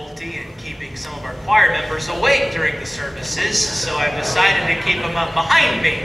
difficulty in keeping some of our choir members awake during the services, so I've decided to keep them up behind me.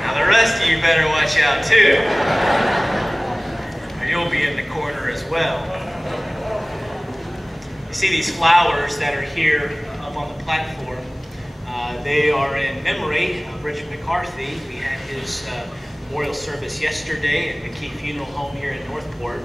now the rest of you better watch out too. Or you'll be in the corner as well. You see these flowers that are here up on the platform. Uh, they are in memory of Richard McCarthy. We had his uh, memorial service yesterday at McKee Funeral Home here in North Port.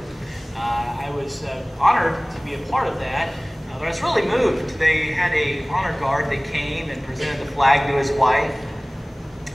Uh, I was uh, honored to be a part of that, uh, but I was really moved. They had a honor guard that came and presented the flag to his wife.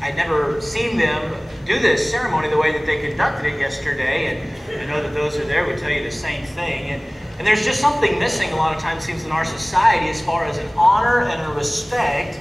I'd never seen them do this ceremony the way that they conducted it yesterday, and I know that those who are there would tell you the same thing. And, and there's just something missing a lot of times, seems, in our society as far as an honor and a respect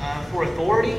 uh, for authority,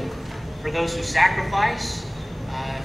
for those who sacrifice,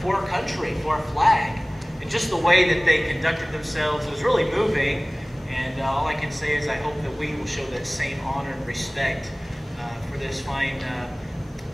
for our country, for our flag. And just the way that they conducted themselves was really moving. And uh, all I can say is I hope that we will show that same honor and respect uh, for this fine uh,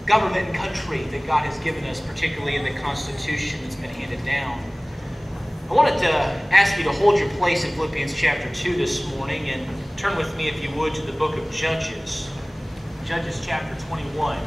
government and country that God has given us, particularly in the Constitution that's been handed down. I wanted to ask you to hold your place in Philippians chapter 2 this morning and turn with me, if you would, to the book of Judges. Judges chapter 21.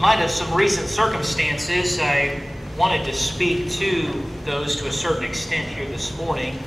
In light of some recent circumstances, I wanted to speak to those to a certain extent here this morning,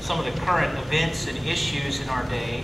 some of the current events and issues in our day.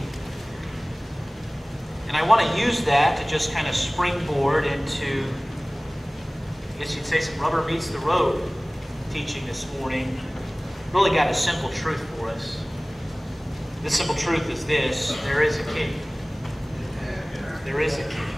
And I want to use that to just kind of springboard into, I guess you'd say, some rubber meets the road teaching this morning. Really got a simple truth for us. The simple truth is this there is a king. There is a king.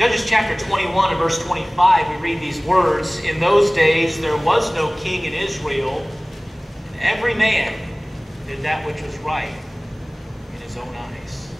Judges chapter 21 and verse 25, we read these words In those days there was no king in Israel, and every man did that which was right in his own eyes.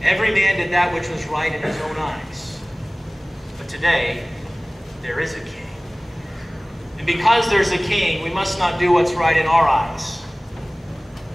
Every man did that which was right in his own eyes. But today, there is a king. And because there's a king, we must not do what's right in our eyes.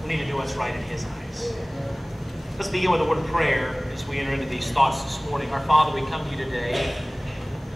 We need to do what's right in his eyes. Let's begin with a word of prayer we enter into these thoughts this morning. Our Father, we come to you today.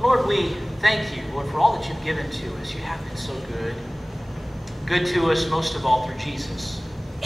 Lord, we thank you, Lord, for all that you've given to us. You have been so good. Good to us, most of all, through Jesus.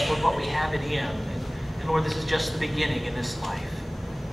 Lord, what we have in him. And, and Lord, this is just the beginning in this life.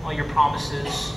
All your promises,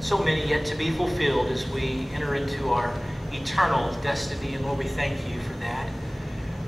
so many yet to be fulfilled as we enter into our eternal destiny. And Lord, we thank you for that.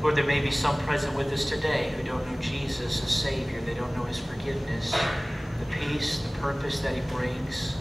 Lord, there may be some present with us today who don't know Jesus as Savior. They don't know His forgiveness, peace, the purpose that He brings.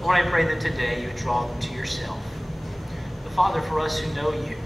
Lord, I pray that today you draw them to yourself. But Father, for us who know you,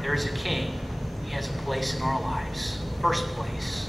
there is a King. He has a place in our lives. First place.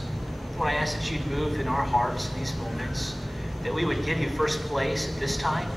Lord, I ask that you'd move in our hearts in these moments, that we would give you first place at this time,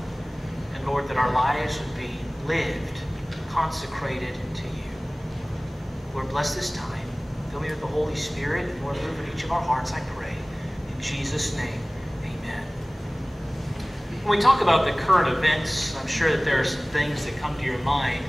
and Lord, that our lives would be lived, consecrated to you. Lord, bless this time. Fill me with the Holy Spirit. And Lord, move in each of our hearts, I pray. Jesus' name, amen. When we talk about the current events, I'm sure that there are some things that come to your mind.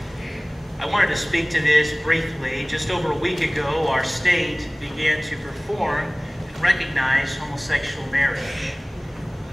I wanted to speak to this briefly. Just over a week ago, our state began to perform and recognize homosexual marriage.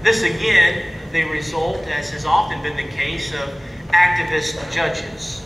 This, again, the result, as has often been the case, of activist judges.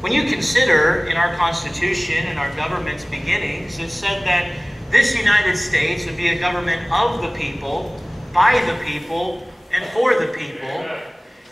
When you consider in our Constitution and our government's beginnings, it said that this United States would be a government of the people, by the people, and for the people.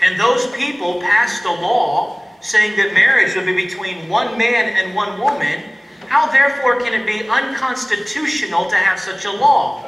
And those people passed a law saying that marriage would be between one man and one woman. How therefore can it be unconstitutional to have such a law?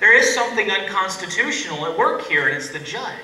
There is something unconstitutional at work here, and it's the judge.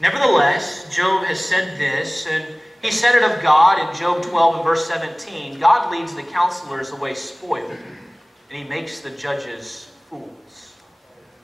Nevertheless, Job has said this, and he said it of God in Job 12 and verse 17 God leads the counselors away spoiled, and he makes the judges fools.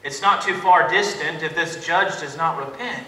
It's not too far distant if this judge does not repent.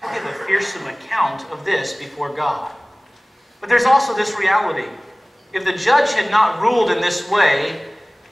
He'll give a fearsome account of this before God. But there's also this reality. If the judge had not ruled in this way,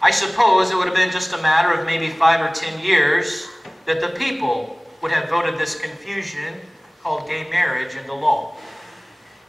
I suppose it would have been just a matter of maybe five or ten years that the people would have voted this confusion called gay marriage into law.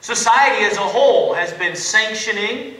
Society as a whole has been sanctioning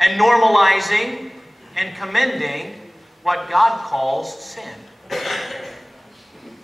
and normalizing and commending what God calls sin.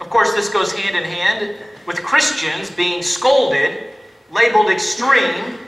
Of course, this goes hand in hand with Christians being scolded, labeled extreme,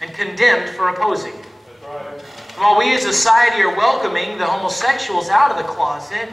and condemned for opposing. While we as a society are welcoming the homosexuals out of the closet,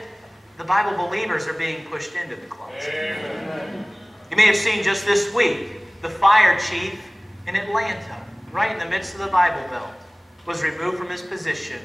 the Bible believers are being pushed into the closet. Amen. You may have seen just this week the fire chief in Atlanta, right in the midst of the Bible Belt, was removed from his position.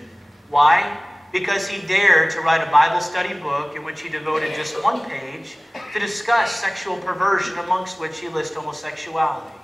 Why? Because he dared to write a Bible study book in which he devoted just one page to discuss sexual perversion, amongst which he lists homosexuality.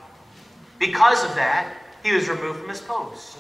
Because of that, he was removed from his post.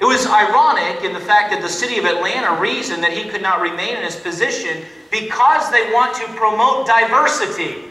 It was ironic in the fact that the city of Atlanta reasoned that he could not remain in his position because they want to promote diversity.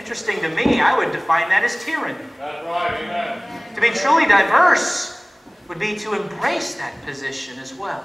Interesting to me, I would define that as tyranny. That's right, amen. To be truly diverse would be to embrace that position as well.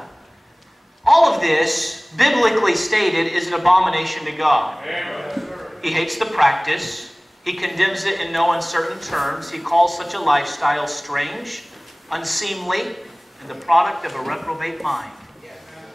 All of this, biblically stated, is an abomination to God. Amen. He hates the practice. He condemns it in no uncertain terms. He calls such a lifestyle strange unseemly, and the product of a reprobate mind.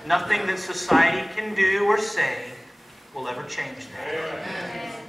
Nothing that society can do or say will ever change that.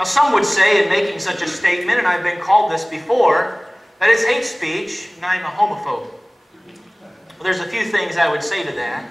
Now, some would say, in making such a statement, and I've been called this before, that it's hate speech and I'm a homophobe. Well, there's a few things I would say to that.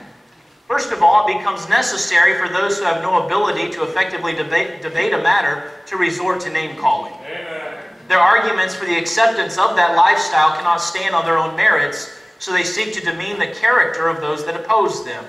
First of all, it becomes necessary for those who have no ability to effectively debate, debate a matter to resort to name calling. Amen. Their arguments for the acceptance of that lifestyle cannot stand on their own merits, so they seek to demean the character of those that oppose them.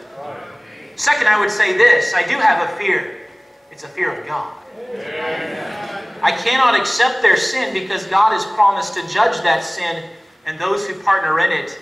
Second, I would say this I do have a fear. It's a fear of God. I cannot accept their sin because God has promised to judge that sin and those who partner in it.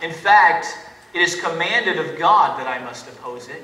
In fact, it is commanded of God that I must oppose it.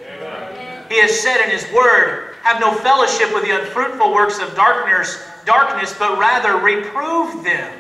He has said in His Word, Have no fellowship with the unfruitful works of darkness, darkness, but rather reprove them.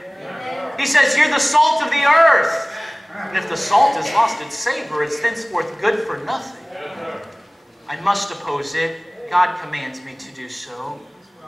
He says, You're the salt of the earth. And if the salt has lost its savor, it's thenceforth good for nothing. I must oppose it. God commands me to do so.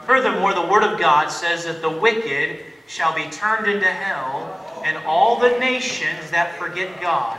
Furthermore, the Word of God says that the wicked shall be turned into hell, and all the nations that forget God.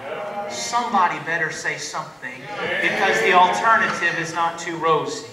Somebody better say something, because the alternative is not too rosy.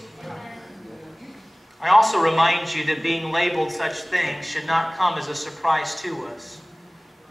I also remind you that being labeled such things should not come as a surprise to us.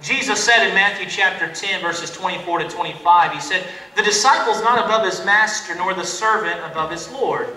Jesus said in Matthew chapter 10, verses 24 to 25, He said, The disciple's not above his master, nor the servant above his Lord.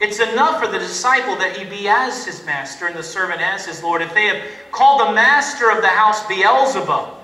It's enough for the disciple that he be as his master and the servant as his Lord. If they have called the master of the house Beelzebub,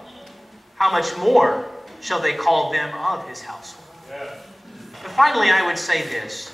how much more shall they call them of his household? Yeah. And finally, I would say this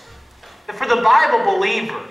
that for the Bible believer,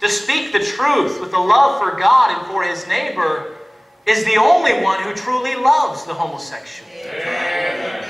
to speak the truth with the love for God and for his neighbor is the only one who truly loves the homosexual. Yeah.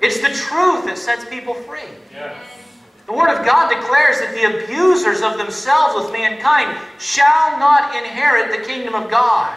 It's the truth that sets people free. Yeah. The Word of God declares that the abusers of themselves with mankind shall not inherit the kingdom of God.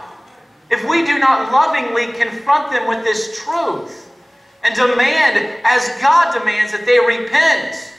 If we do not lovingly confront them with this truth and demand, as God demands, that they repent,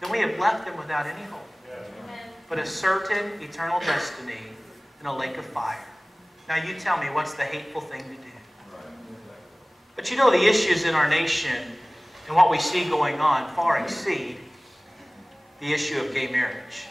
then we have left them without any hope but a certain eternal destiny in a lake of fire. Now, you tell me what's the hateful thing to do? But you know, the issues in our nation and what we see going on far exceed the issue of gay marriage.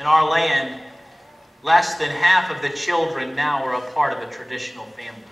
In our land, less than half of the children now are a part of a traditional family.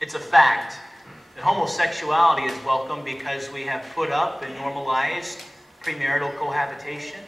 It's a fact that homosexuality is welcome because we have put up and normalized premarital cohabitation,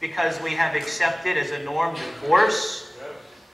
because we have accepted as a norm divorce,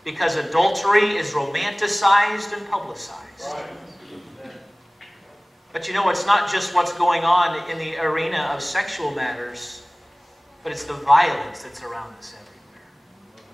because adultery is romanticized and publicized. But you know, it's not just what's going on in the arena of sexual matters, but it's the violence that's around us everywhere.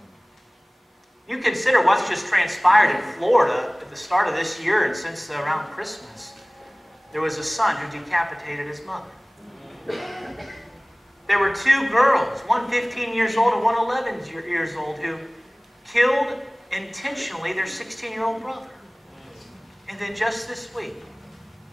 You consider what's just transpired in Florida at the start of this year and since around Christmas. There was a son who decapitated his mother. There were two girls, one 15 years old and one 11 years old, who killed intentionally their 16 year old brother. And then just this week,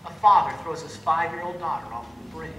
a father throws his five year old daughter off the bridge.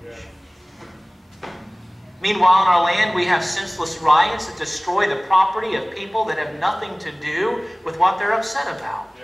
Meanwhile, in our land, we have senseless riots that destroy the property of people that have nothing to do with what they're upset about.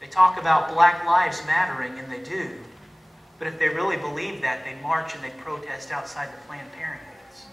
They talk about black lives mattering, and they do. But if they really believe that, they'd march and they'd protest outside the Planned Parenthoods.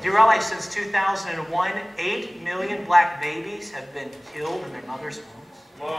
Do you realize since 2001, 8 million black babies have been killed in their mother's wombs?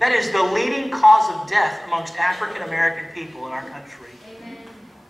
That is the leading cause of death amongst African American people in our country.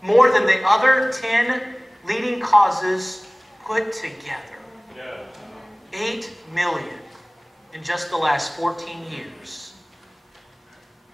More than the other 10 leading causes put together. 8 million in just the last 14 years.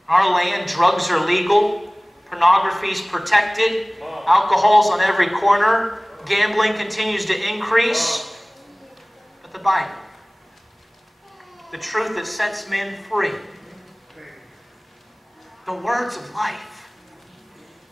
Our land, drugs are legal, pornography is protected, alcohol's on every corner, gambling continues to increase. But the Bible, the truth that sets men free, the words of life,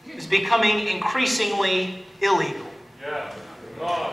is becoming increasingly illegal.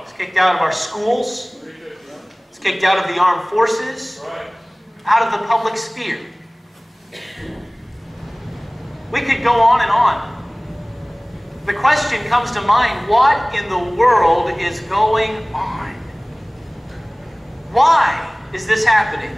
It's kicked out of our schools. It's kicked out of the armed forces, out of the public sphere. We could go on and on. The question comes to mind what in the world is going on? Why is this happening?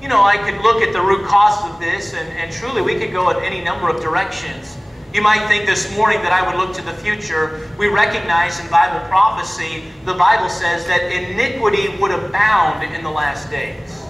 You know, I could look at the root cause of this, and, and truly we could go in any number of directions. You might think this morning that I would look to the future. We recognize in Bible prophecy, the Bible says that iniquity would abound in the last days.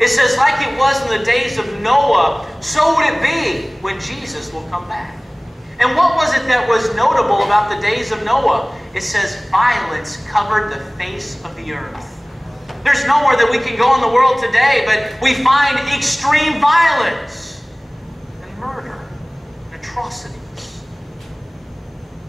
It says, like it was in the days of Noah, so would it be when Jesus will come back. And what was it that was notable about the days of Noah? It says, violence covered the face of the earth. There's nowhere that we can go in the world today, but we find extreme violence and murder and atrocities.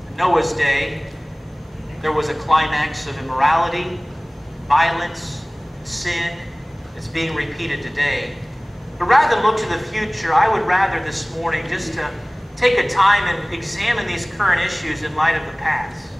In Noah's day, there was a climax of immorality, violence, sin. It's being repeated today. But rather than look to the future, I would rather this morning just to take a time and examine these current issues in light of the past.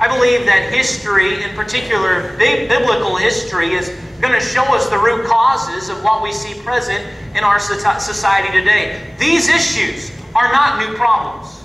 I believe that history, in particular biblical history, is going to show us the root causes of what we see present in our society today. These issues are not new problems.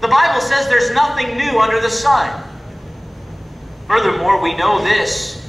The Bible says there's nothing new under the sun. Furthermore, we know this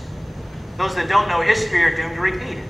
those that don't know history are doomed to repeat it.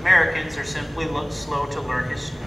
Americans are simply slow to learn history.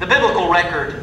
The biblical record.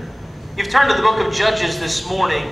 You've turned to the book of Judges this morning.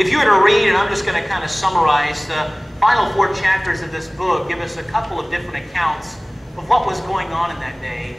If you were to read, and I'm just going to kind of summarize, the final four chapters of this book give us a couple of different accounts of what was going on in that day.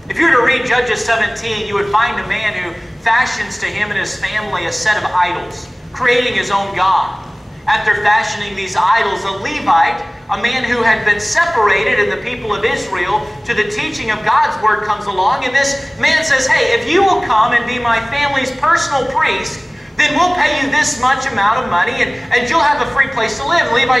If you were to read Judges 17, you would find a man who fashions to him and his family a set of idols, creating his own God. After fashioning these idols, a Levite, a man who had been separated in the people of Israel to the teaching of God's word comes along, and this man says, Hey, if you will come and be my family's personal priest, then we'll pay you this much amount of money and, and you'll have a free place to live. And Levi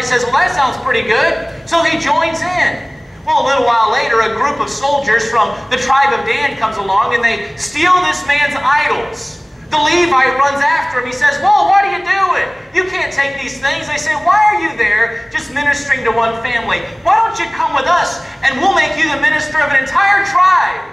says, Well, that sounds pretty good. So he joins in. Well, a little while later, a group of soldiers from the tribe of Dan comes along and they steal this man's idols. The Levite runs after him. He says, Whoa, what are you doing? You can't take these things. They say, Why are you there just ministering to one family? Why don't you come with us and we'll make you the minister of an entire tribe?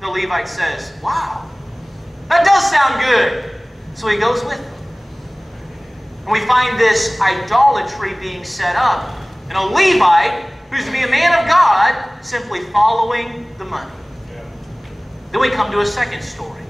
The Levite says, Wow, that does sound good. So he goes with them. And we find this idolatry being set up. And a Levite, who's to be a man of God, simply following the money. Yeah. Then we come to a second story.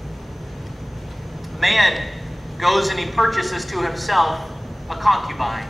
A man goes and he purchases to himself a concubine.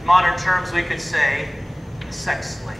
In modern terms, we could say a sex slave.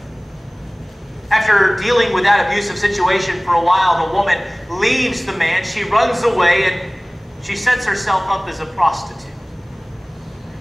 After dealing with that abusive situation for a while, the woman leaves the man. She runs away and she sets herself up as a prostitute.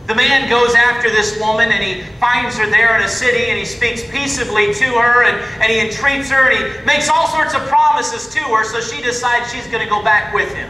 The man goes after this woman and he finds her there in a city and he speaks peaceably to her and, and he entreats her and he makes all sorts of promises to her so she decides she's going to go back with him.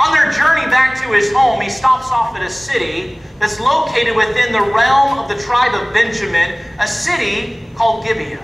On their journey back to his home, he stops off at a city that's located within the realm of the tribe of Benjamin, a city called Gibeah.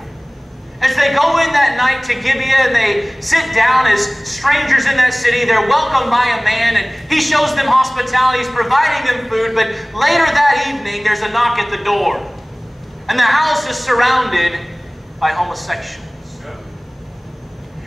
As they go in that night to Gibeah and they sit down as strangers in that city, they're welcomed by a man and he shows them hospitality, he's providing them food. But later that evening, there's a knock at the door. And the house is surrounded by homosexuals.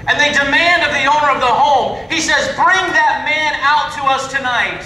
And they demand of the owner of the home, he says, Bring that man out to us tonight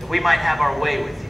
that we might have our way with you.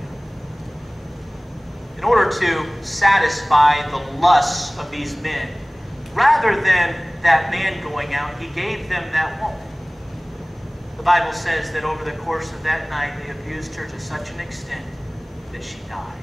In order to satisfy the lusts of these men, rather than that man going out, he gave them that woman. The Bible says that over the course of that night, they abused her to such an extent that she died.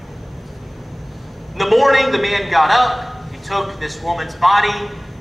In the morning, the man got up, he took this woman's body,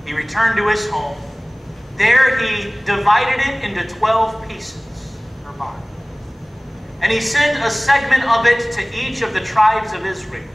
he returned to his home. There he divided it into 12 pieces, her body. And he sent a segment of it to each of the tribes of Israel.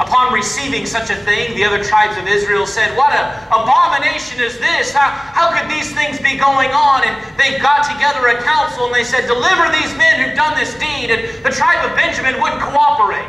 Upon receiving such a thing, the other tribes of Israel said, What an abomination is this? How, how could these things be going on? And they got together a council and they said, Deliver these men who've done this deed. And the tribe of Benjamin wouldn't cooperate.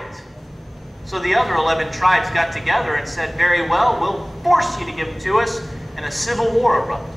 So the other 11 tribes got together and said, Very well, we'll force you to give them to us. And a civil war erupted.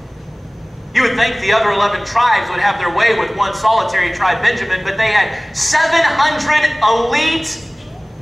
You would think the other 11 tribes would have their way with one solitary tribe, Benjamin, but they had 700 elite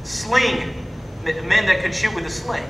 sling men that could shoot with a sling.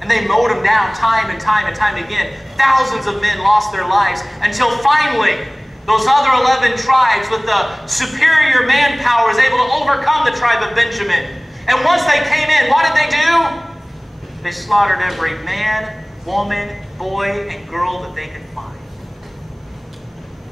And they mowed them down time and time and time again. Thousands of men lost their lives until finally those other 11 tribes with the superior manpower was able to overcome the tribe of Benjamin. And once they came in, what did they do? They slaughtered every man, woman, boy, and girl that they could find.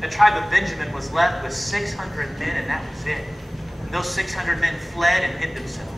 The tribe of Benjamin was left with 600 men, and that was it. And those 600 men fled and hid themselves.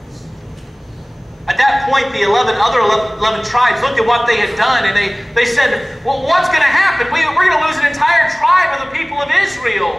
At that point, the 11 other 11 tribes looked at what they had done and they, they said, Well, what's going to happen? We, we're going to lose an entire tribe of the people of Israel.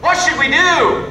What should we do?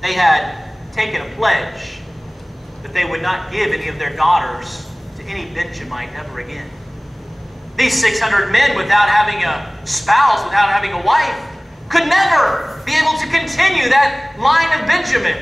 They had taken a pledge that they would not give any of their daughters to any Benjamite ever again. These 600 men, without having a spouse, without having a wife, could never be able to continue that line of Benjamin.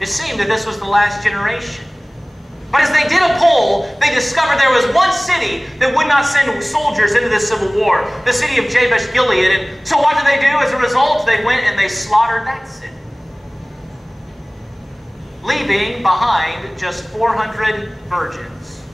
It seemed that this was the last generation. But as they did a poll, they discovered there was one city that would not send soldiers into the civil war, the city of Jabesh Gilead. And so what did they do as a result? They went and they slaughtered that city, leaving behind just 400 virgins,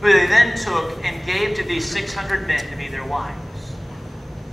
who they then took and gave to these 600 men to be their wives.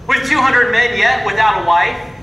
With 200 men yet without a wife,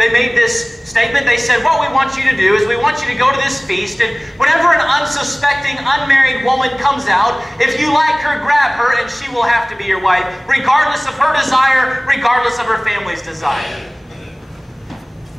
they made this statement. They said, What we want you to do is we want you to go to this feast, and whenever an unsuspecting, unmarried woman comes out, if you like her, grab her, and she will have to be your wife, regardless of her desire, regardless of her family's desire.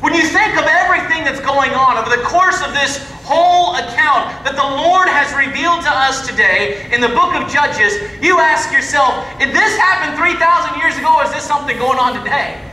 When you think of everything that's going on over the course of this whole account that the Lord has revealed to us today in the book of Judges, you ask yourself, if this happened 3,000 years ago, is this something going on today?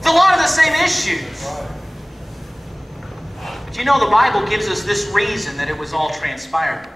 It's a lot of the same issues. But you know, the Bible gives us this reason that it was all transpired.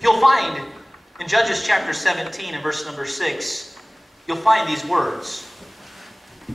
You'll find in Judges chapter 17 and verse number 6, you'll find these words.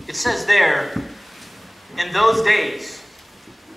It says there, In those days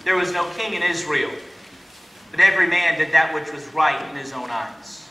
there was no king in Israel, but every man did that which was right in his own eyes.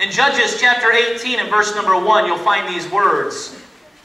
In Judges chapter 18 and verse number 1, you'll find these words.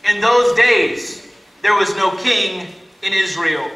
In those days, there was no king in Israel.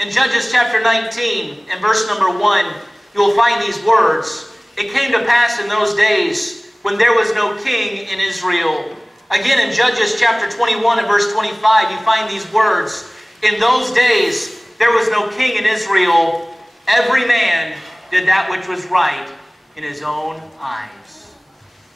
In Judges chapter 19 and verse number 1, you will find these words. It came to pass in those days when there was no king in Israel. Again, in Judges chapter 21 and verse 25, you find these words. In those days, there was no king in Israel. Every man did that which was right in his own eyes.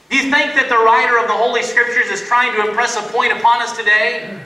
Do you think that the writer of the Holy Scriptures is trying to impress a point upon us today?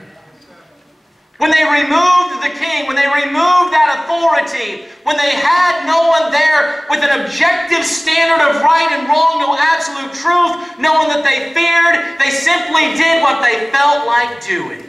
When they removed the king, when they removed that authority, when they had no one there with an objective standard of right and wrong, no absolute truth, no one that they feared, they simply did what they felt like doing.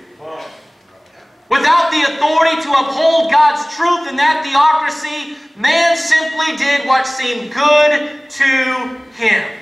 Without the authority to uphold God's truth in that theocracy, man simply did what seemed good to him.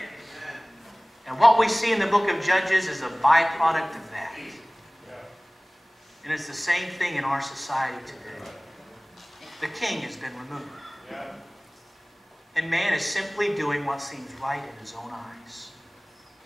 And what we see in the book of Judges is a byproduct of that. And it's the same thing in our society today. The king has been removed. And man is simply doing what seems right in his own eyes.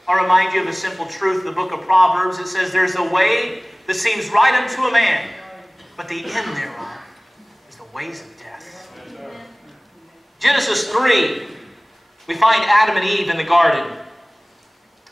I'll remind you of a simple truth. The book of Proverbs, it says, There's a way that seems right unto a man, but the end thereof is the ways of death. Genesis 3, we find Adam and Eve in the garden.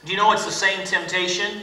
Do you know it's the same temptation?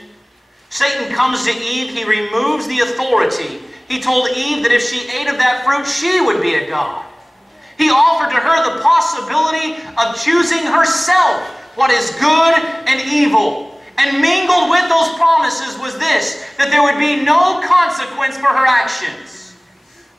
Satan comes to Eve, he removes the authority. He told Eve that if she ate of that fruit, she would be a God. He offered to her the possibility of choosing herself what is good and evil. And mingled with those promises was this that there would be no consequence for her actions.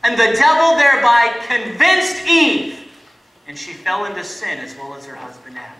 And the devil thereby convinced Eve, and she fell into sin as well as her husband Adam.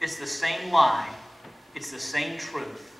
It's the same lie, it's the same truth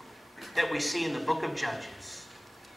that we see in the book of Judges.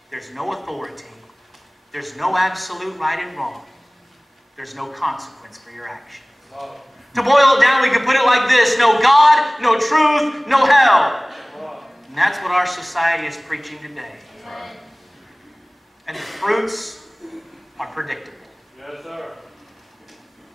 There's no authority, there's no absolute right and wrong, there's no consequence for your action. To boil it down, we can put it like this no God, no truth, no hell. And that's what our society is preaching today. And the fruits are predictable. Yes, sir.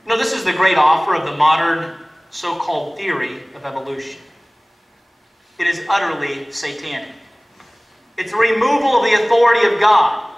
You know, this is the great offer of the modern so called theory of evolution. It is utterly satanic. It's a removal of the authority of God.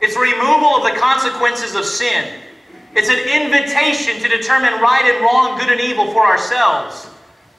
It's removal of the consequences of sin. It's an invitation to determine right and wrong, good and evil for ourselves.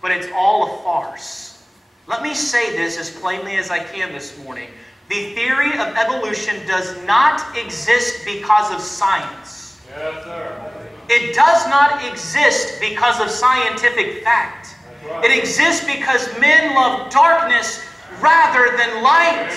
But it's all a farce. Let me say this as plainly as I can this morning. The theory of evolution does not exist because of science. Yes, sir. It does not exist because of scientific fact. It exists because men love darkness rather than light.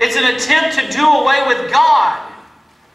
It's an attempt to do away with God.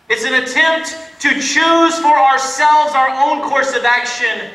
It's an attempt to choose for ourselves our own course of action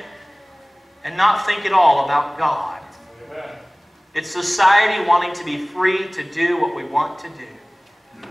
and not think at all about God. It's society wanting to be free to do what we want to do.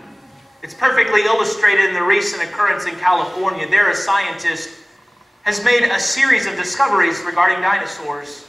It's perfectly illustrated in the recent occurrence in California. There, a scientist has made a series of discoveries regarding dinosaurs.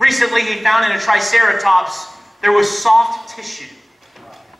Recently, he found in a Triceratops there was soft tissue.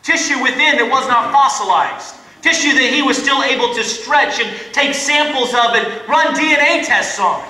Tissue within that was not fossilized. Tissue that he was still able to stretch and take samples of and run DNA tests on.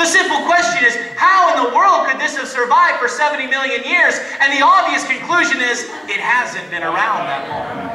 The simple question is, how in the world could this have survived for 70 million years? And the obvious conclusion is, it hasn't been around that long.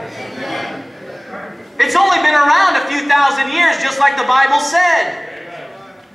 It's only been around a few thousand years, just like the Bible said.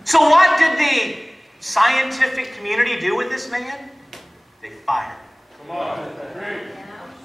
So what did the scientific community do with this man? They fired him. Come on. Great.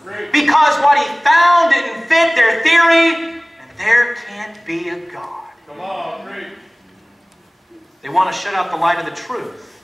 Great. Because what he found didn't fit their theory, and there can't be a God. Come on. They want to shut out the light of the truth.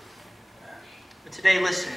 But today, listen,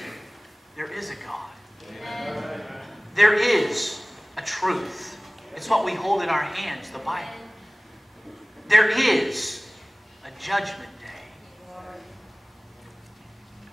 there is a God. There is a truth. It's what we hold in our hands, the Bible. There is a judgment day.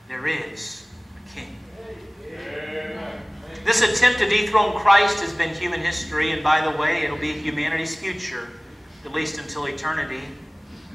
There is a king. This attempt to dethrone Christ has been human history, and by the way, it'll be humanity's future, at least until eternity.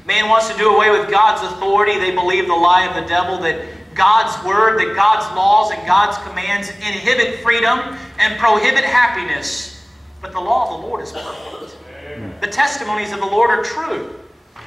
Man wants to do away with God's authority. They believe the lie of the devil that God's word, that God's laws and God's commands inhibit freedom and prohibit happiness. But the law of the Lord is perfect. The testimonies of the Lord are true.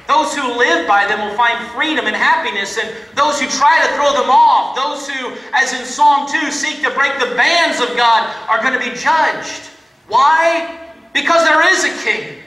Those who live by them will find freedom and happiness, and those who try to throw them off, those who, as in Psalm 2, seek to break the bands of God, are going to be judged. Why? Because there is a king,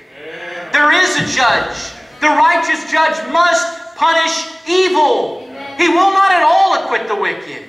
there is a judge. The righteous judge must punish evil. He will not at all acquit the wicked.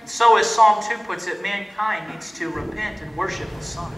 And so, as Psalm 2 puts it, mankind needs to repent and worship the Son.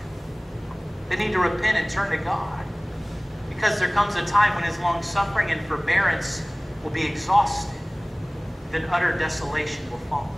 They need to repent and turn to God. Because there comes a time when his long suffering and forbearance will be exhausted. Then utter desolation will follow.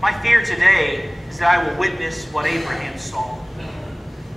My fear today is that I will witness what Abraham saw.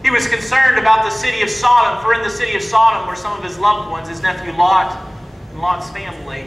He was concerned about the city of Sodom, for in the city of Sodom were some of his loved ones, his nephew Lot and Lot's family.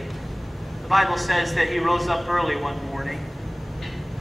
The Bible says that he rose up early one morning.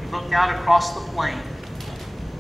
He looked out across the plain.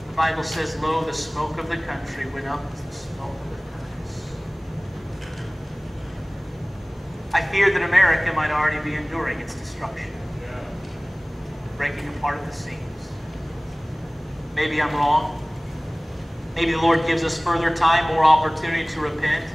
The Bible says, Lo, the smoke of the country went up as the smoke of the furnace. I fear that America might already be enduring its destruction, breaking apart at the seams. Maybe I'm wrong. Maybe the Lord gives us further time, more opportunity to repent.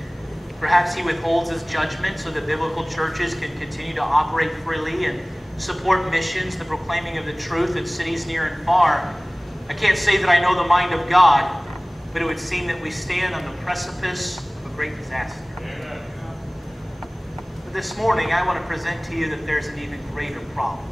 Perhaps He withholds His judgment so that biblical churches can continue to operate freely and support missions, the proclaiming of the truth in cities near and far. I can't say that I know the mind of God, but it would seem that we stand on the precipice of a great disaster. But this morning, I want to present to you that there's an even greater problem.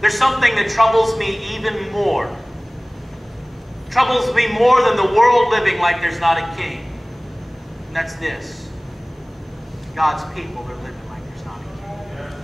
There's something that troubles me even more troubles me more than the world living like there's not a king. And that's this God's people are living like there's not a king.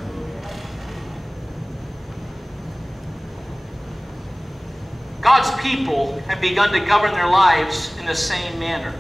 God's people have begun to govern their lives in the same manner.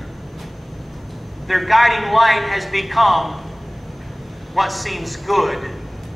Their guiding light has become what seems good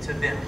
to them.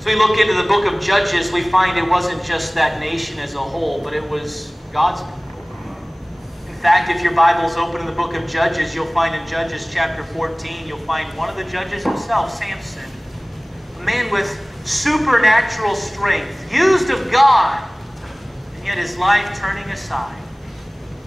So we look into the book of Judges, we find it wasn't just that nation as a whole, but it was God's people. In fact, if your Bible's open in the book of Judges, you'll find in Judges chapter 14, you'll find one of the judges himself, Samson, a man with supernatural strength, used of God, and yet his life turning aside.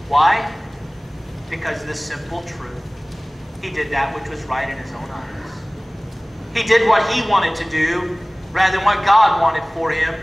Why? Because the simple truth. He did that which was right in his own eyes. He did what he wanted to do rather than what God wanted for him.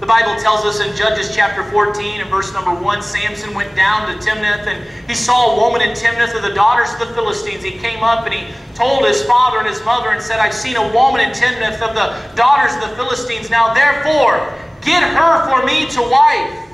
The Bible tells us in Judges chapter 14 and verse number 1, Samson went down to Timnath and he saw a woman in Timnath of the daughters of the Philistines. He came up and he told his father and his mother and said, I've seen a woman in Timnath of the daughters of the Philistines. Now therefore, get her for me to wife.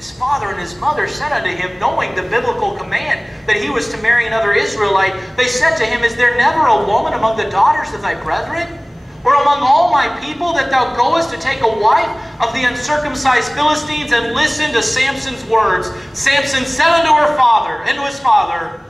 His father and his mother said unto him, knowing the biblical command that he was to marry another Israelite, they said to him, Is there never a woman among the daughters of thy brethren? Or among all my people that thou goest to take a wife of the uncircumcised Philistines? And listen to Samson's words. Samson said unto her father and to his father,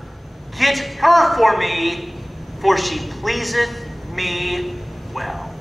Get her for me, for she pleaseth me well.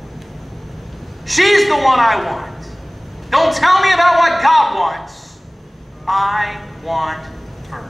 She's the one I want. Don't tell me about what God wants. I want her.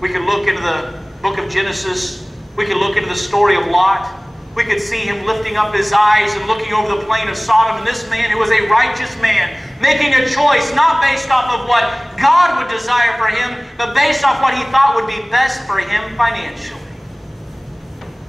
We could look into the book of Genesis. We could look into the story of Lot. We could see him lifting up his eyes and looking over the plain of Sodom. And this man, who was a righteous man, making a choice not based off of what God would desire for him, but based off what he thought would be best for him financially.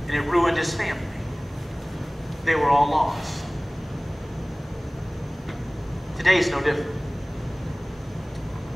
And it ruined his family. They were all lost. Today is no different.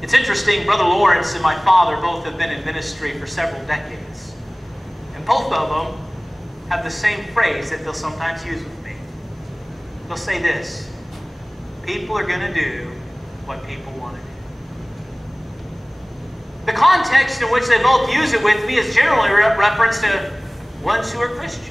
It's interesting, Brother Lawrence and my father both have been in ministry for several decades. And both of them have the same phrase that they'll sometimes use with me. They'll say this People are going to do what people want to do. The context in which they both use it with me is generally re- reference to ones who are Christians.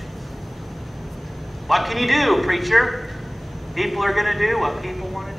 What can you do, preacher? People are going to do what people want to do.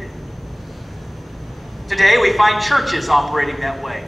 Today we find churches operating that way.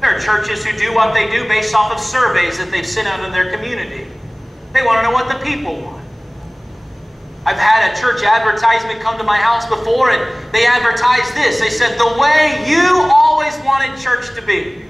There are churches who do what they do based off of surveys that they've sent out in their community. They want to know what the people want. I've had a church advertisement come to my house before and they advertised this. They said, the way you always wanted church to be.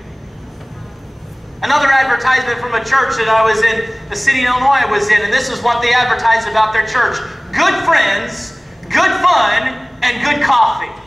Another advertisement from a church that I was in, the city in Illinois I was in, and this is what they advertised about their church. Good friends, good fun, and good coffee.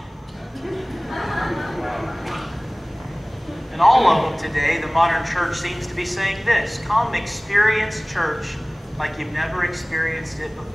And all of them today, the modern church seems to be saying this come experience church like you've never experienced it before.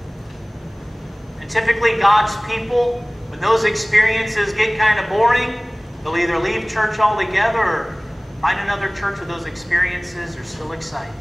And typically, God's people, when those experiences get kind of boring, they'll either leave church altogether or find another church where those experiences are still exciting.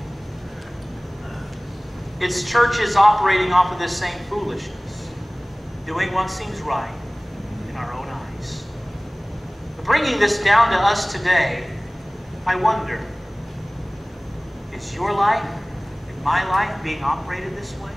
It's churches operating off of this same foolishness, doing what seems right in our own eyes. But bringing this down to us today, I wonder is your life and my life being operated this way?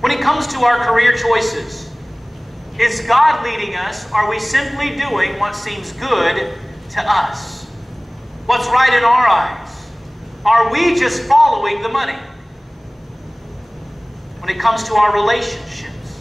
When it comes to our career choices, is God leading us? Are we simply doing what seems good to us? What's right in our eyes? Are we just following the money? When it comes to our relationships,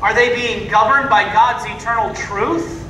are they being governed by God's eternal truth?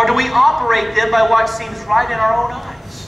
Or do we operate them by what seems right in our own eyes?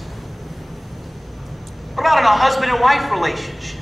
What about in a husband and wife relationship?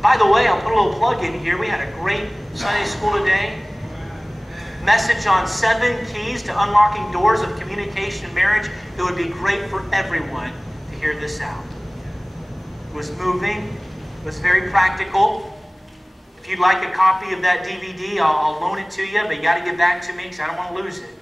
By the way, I'll put a little plug in here. We had a great Sunday school today. Message on seven keys to unlocking doors of communication in marriage. It would be great for everyone to hear this out. It was moving, it was very practical. If you'd like a copy of that DVD, I'll, I'll loan it to you, but you got to get back to me because I don't want to lose it.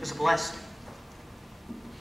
Was a blessing.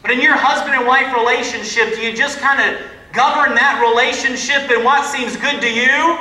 But in your husband and wife relationship, do you just kind of govern that relationship and what seems good to you?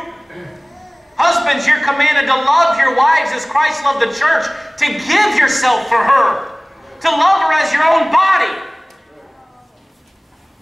Husbands, you're commanded to love your wives as Christ loved the church, to give yourself for her, to love her as your own body.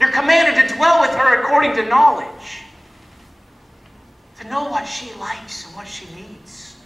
You're commanded to dwell with her according to knowledge, to know what she likes and what she needs,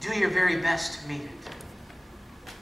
to do your very best to meet it.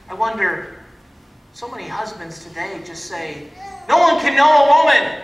I wonder, so many husbands today just say, No one can know a woman.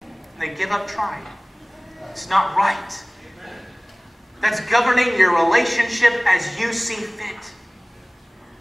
And they give up trying. It's not right. That's governing your relationship as you see fit.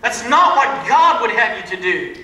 That's not what God would have you to do.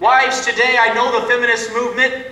Wives, today, I know the feminist movement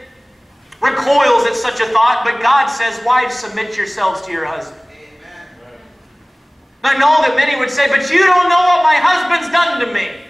recoils at such a thought, but God says, Wives, submit yourselves to your husband. I know that many would say, But you don't know what my husband's done to me.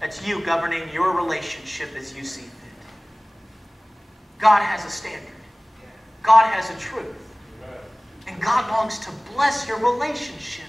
That's you governing your relationship as you see fit. God has a standard, God has a truth. And God longs to bless your relationship.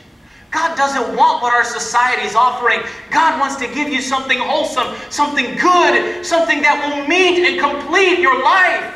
God doesn't want what our society is offering. God wants to give you something wholesome, something good, something that will meet and complete your life.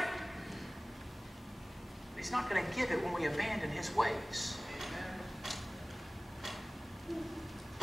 But He's not going to give it when we abandon His ways.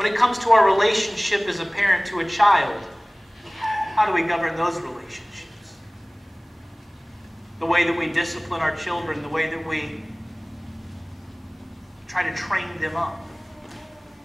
When it comes to our relationship as a parent to a child, how do we govern those relationships? The way that we discipline our children, the way that we try to train them up.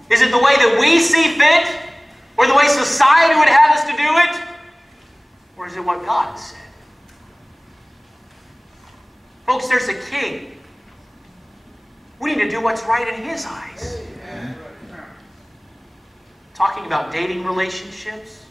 Is it the way that we see fit? Or the way society would have us to do it? Or is it what God said? Folks, there's a king. We need to do what's right in his eyes. Talking about dating relationships,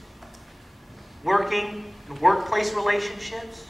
working and workplace relationships.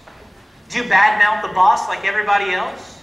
Do you badmouth the boss like everybody else?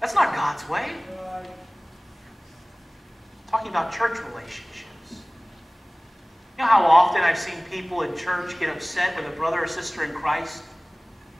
That's not God's way. Talking about church relationships. You know how often I've seen people in church get upset with a brother or sister in Christ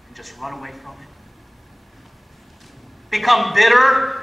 and just run away from it? Become bitter?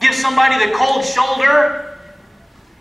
Give somebody the cold shoulder?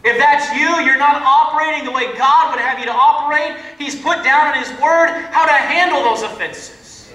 If that's you, you're not operating the way God would have you to operate. He's put down in His Word how to handle those offenses.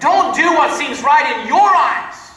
Don't do what seems right in your eyes.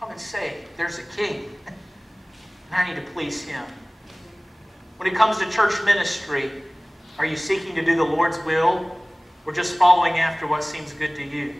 Come and say, There's a king, and I need to please him. When it comes to church ministry, are you seeking to do the Lord's will or just following after what seems good to you?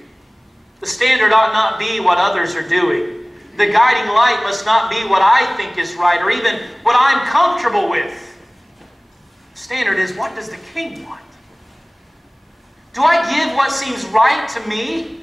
The standard ought not be what others are doing. The guiding light must not be what I think is right or even what I'm comfortable with. The standard is what does the king want? Do I give what seems right to me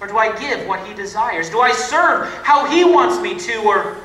or do I give what he desires? Do I serve how he wants me to or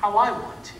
how I want to?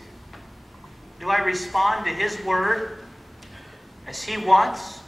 Do I respond to his word as he wants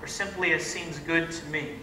or simply as seems good to me?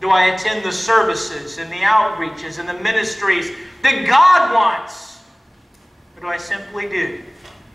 Do I attend the services and the outreaches and the ministries that God wants? Or do I simply do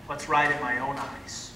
what's right in my own eyes?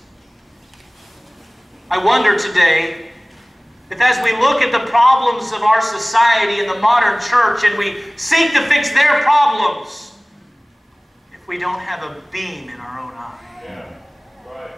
I wonder today if, as we look at the problems of our society and the modern church and we seek to fix their problems, if we don't have a beam in our own eye. Yeah. Right.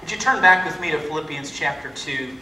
Would you turn back with me to Philippians chapter 2?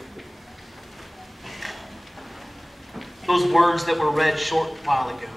Those words that were read short while ago.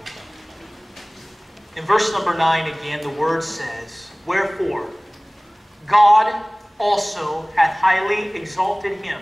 In verse number 9 again, the word says, Wherefore, God also hath highly exalted him,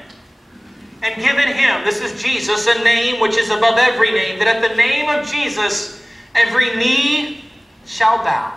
and given him, this is Jesus, a name which is above every name, that at the name of Jesus every knee shall bow,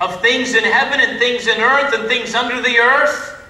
of things in heaven and things in earth and things under the earth.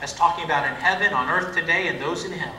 That's talking about in heaven, on earth today, and those in hell.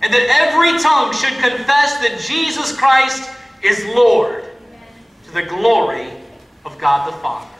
And that every tongue should confess that Jesus Christ is Lord to the glory of God the Father.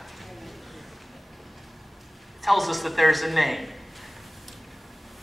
It tells us that there's a name.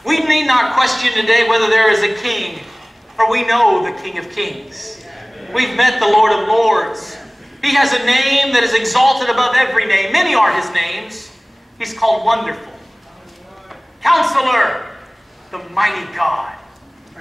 We need not question today whether there is a king, for we know the King of Kings. We've met the Lord of Lords. He has a name that is exalted above every name. Many are his names. He's called Wonderful, Counselor, the Mighty God,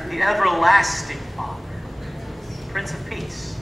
the Everlasting Father, Prince of Peace.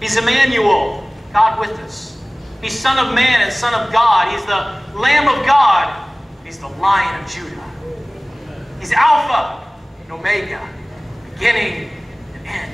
He's Emmanuel, God with us. He's Son of Man and Son of God. He's the Lamb of God. He's the Lion of Judah. He's Alpha and Omega. beginning and end.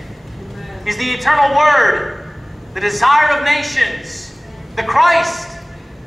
He's the eternal Word, the desire of nations, the Christ,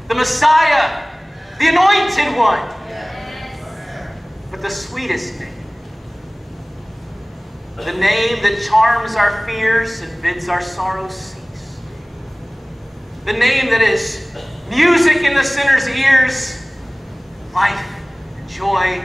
the Messiah, the anointed one. But the sweetest name, the name that charms our fears and bids our sorrows cease, the name that is music in the sinner's ears, life joy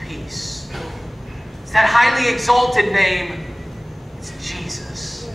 peace. It's that highly exalted name. It's Jesus.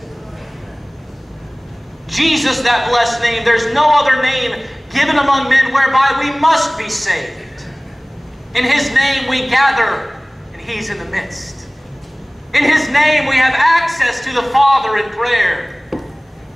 Jesus, that blessed name. There's no other name given among men whereby we must be saved. In His name we gather, and He's in the midst. In His name we have access to the Father in prayer.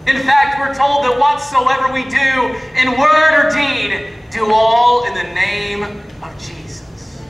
In fact, we're told that whatsoever we do in word or deed, do all in the name of Jesus.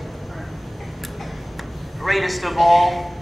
Greatest of all,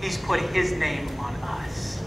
He's put His name on us.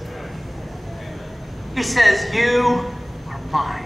He says, You are mine.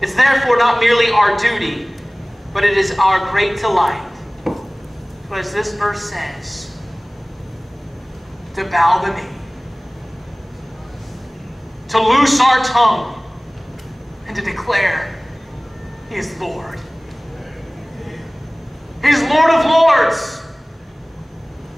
It's therefore not merely our duty, but it is our great delight. So as this verse says, to bow the knee, to loose our tongue, and to declare He is Lord. He's Lord of lords.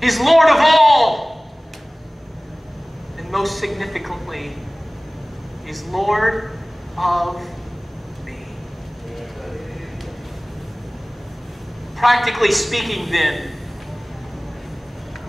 He's Lord of all. And most significantly, He's Lord of me. Practically speaking, then,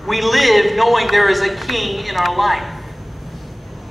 we live knowing there is a king in our life.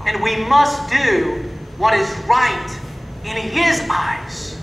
And we must do what is right in his eyes.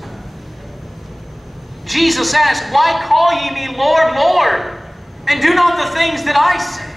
Jesus asked, Why call ye me Lord, Lord, and do not the things that I say?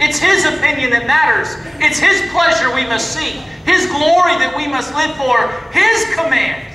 It's his opinion that matters. It's his pleasure we must seek, his glory that we must live for, his command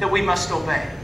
that we must obey.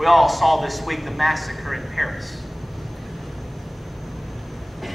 We all saw this week the massacre in Paris.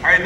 I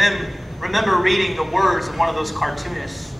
remember, reading the words of one of those cartoonists.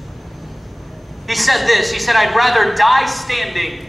He said this He said, I'd rather die standing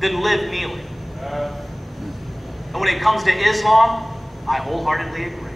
than live kneeling. And when it comes to Islam, I wholeheartedly agree.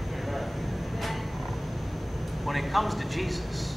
When it comes to Jesus,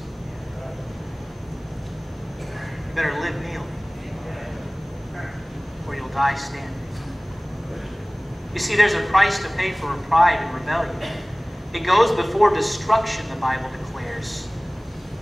better live kneeling or you'll die standing. You see, there's a price to pay for pride and rebellion. It goes before destruction, the Bible declares.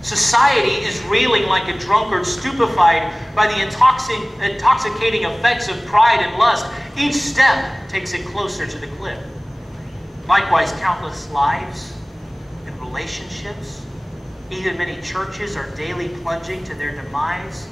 Society is reeling like a drunkard, stupefied by the intoxic- intoxicating effects of pride and lust. Each step takes it closer to the cliff. Likewise, countless lives and relationships, even many churches, are daily plunging to their demise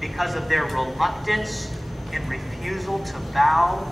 because of their reluctance and refusal to bow,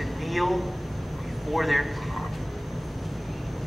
to kneel before their King.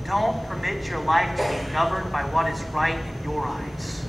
Don't permit your life to be governed by what is right in your eyes.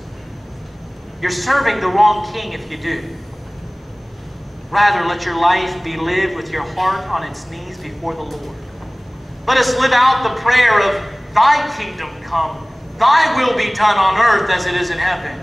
You're serving the wrong king if you do. Rather, let your life be lived with your heart on its knees before the Lord. Let us live out the prayer of, Thy kingdom come, Thy will be done on earth as it is in heaven.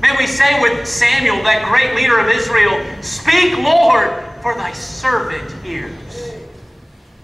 May we say with Samuel, that great leader of Israel, Speak, Lord, for thy servant hears.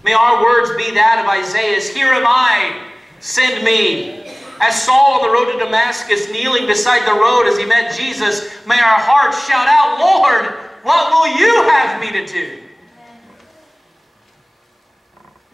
May our words be that of Isaiah's, Here am I, send me. As Saul on the road to Damascus, kneeling beside the road as he met Jesus, may our hearts shout out, Lord, what will you have me to do?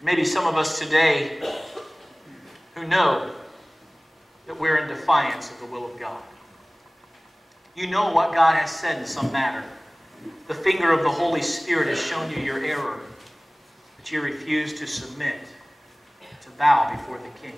Maybe some of us today who know that we're in defiance of the will of God. You know what God has said in some matter. The finger of the Holy Spirit has shown you your error, but you refuse to submit, to bow before the King.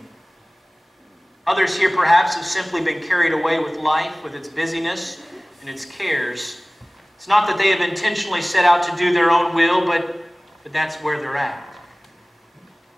Others here perhaps have simply been carried away with life, with its busyness and its cares. It's not that they have intentionally set out to do their own will, but, but that's where they're at.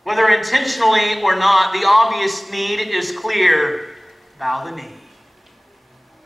Whether intentionally or not, the obvious need is clear. Bow the knee.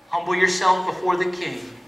Humble yourself before the King.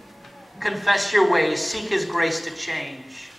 Confess your ways. Seek His grace to change.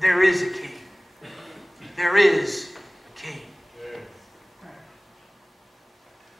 There is a King. There is a King.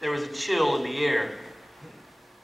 There was a chill in the air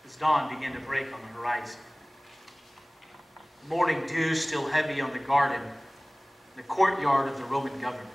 as dawn began to break on the horizon. The morning dew still heavy on the garden, the courtyard of the Roman governor.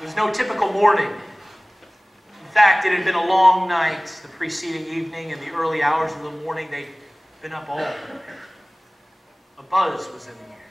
It was no typical morning. In fact, it had been a long night the preceding evening. and the early hours of the morning, they'd been up all night. A buzz was in the air.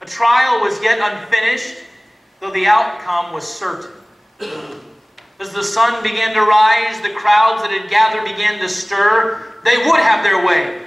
A trial was yet unfinished, though the outcome was certain. As the sun began to rise, the crowds that had gathered began to stir. They would have their way.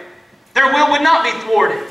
Their will would not be thwarted.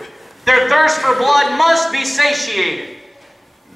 Their thirst for blood must be satiated.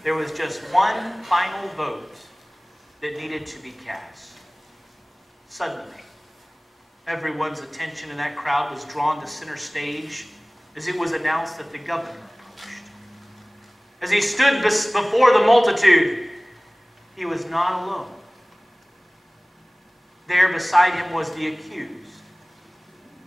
There was just one final vote that needed to be cast. Suddenly, everyone's attention in that crowd was drawn to center stage as it was announced that the governor approached. As he stood before the multitude, he was not alone. There beside him was the accused.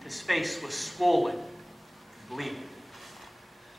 His face was swollen and bleeding.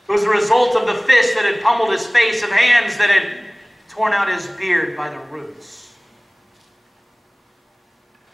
It was the result of the fist that had pummeled his face, of hands that had torn out his beard by the roots.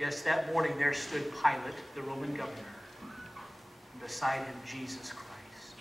Yes, that morning there stood Pilate, the Roman governor, and beside him Jesus Christ.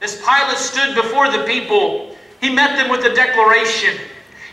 As Pilate stood before the people, he met them with a declaration.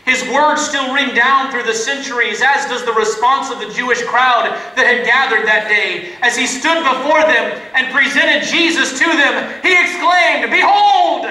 His words still ring down through the centuries, as does the response of the Jewish crowd that had gathered that day. As he stood before them and presented Jesus to them, he exclaimed, Behold,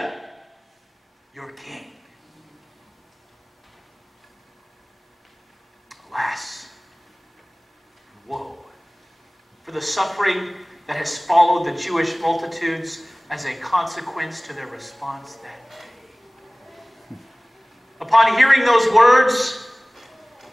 your king. Alas, woe for the suffering that has followed the Jewish multitudes as a consequence to their response that day. Upon hearing those words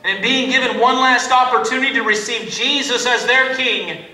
and being given one last opportunity to receive Jesus as their king,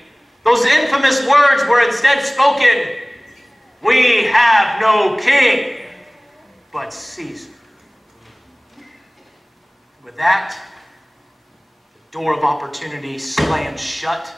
those infamous words were instead spoken We have no king but Caesar. With that, door of opportunity slammed shut.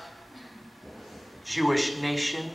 Jewish nation,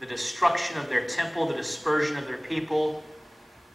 the destruction of their temple, the dispersion of their people,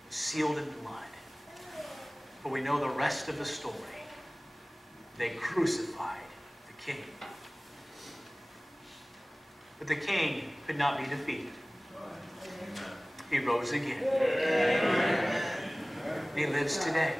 sealed in blood. But we know the rest of the story. They crucified the king. But the king could not be defeated. He rose again. He lives today.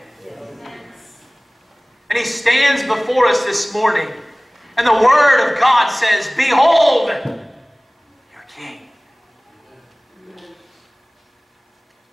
And he stands before us this morning. And the word of God says, Behold, your king.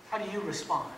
How do you respond?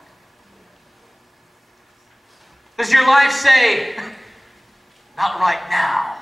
Does your life say, not right now?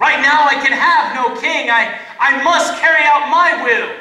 Right now I can have no king. I, I must carry out my will.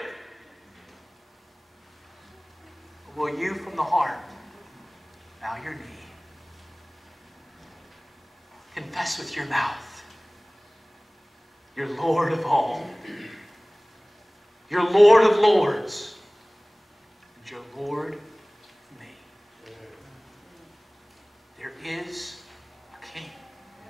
Will you from the heart bow your knee? Confess with your mouth. You're Lord of all. You're Lord of lords. And you're Lord There is a king.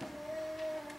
I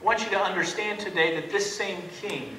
want you to understand today that this same king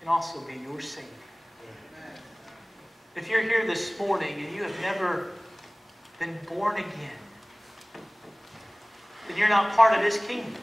can also be your Savior. If you're here this morning and you have never been born again, then you're not part of his kingdom.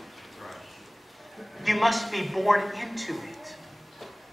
You must be born into it.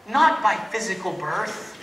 Not by physical birth,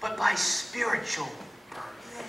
but by spiritual birth.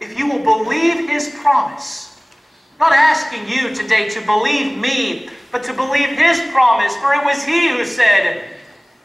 if you will believe his promise, not asking you today to believe me, but to believe his promise, for it was he who said,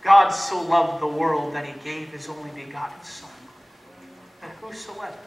God so loved the world that he gave his only begotten Son. And whosoever,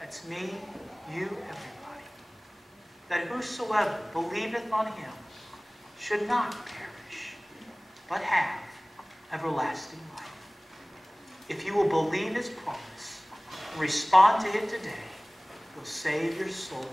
that's me, you, everybody, that whosoever believeth on him should not perish, but have everlasting life. If you will believe his promise, respond to it today, you'll save your soul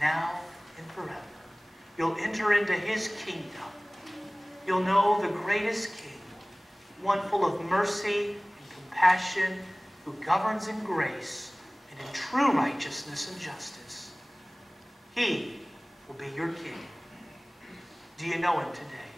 now and forever. You'll enter into his kingdom. You'll know the greatest king, one full of mercy and compassion, who governs in grace and in true righteousness and justice. He will be your king. Do you know him today?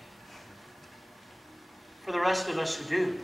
For the rest of us who do,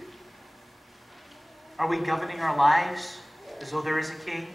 are we governing our lives as though there is a king?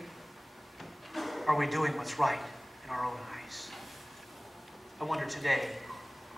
Are we doing what's right in our own eyes? I wonder today,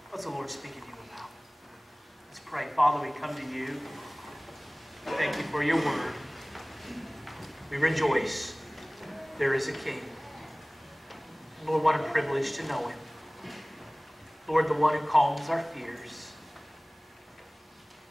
what's the Lord speaking to you about? Let's pray. Father, we come to you. Thank you for your word. We rejoice. There is a King. Lord, what a privilege to know him. Lord, the one who calms our fears,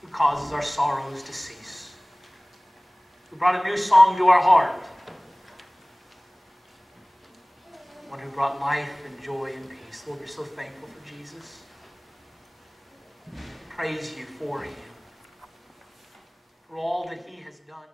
who causes our sorrows to cease, who brought a new song to our heart, one who brought life and joy and peace. Lord, we're so thankful for Jesus. Praise you for him, for all that he has done.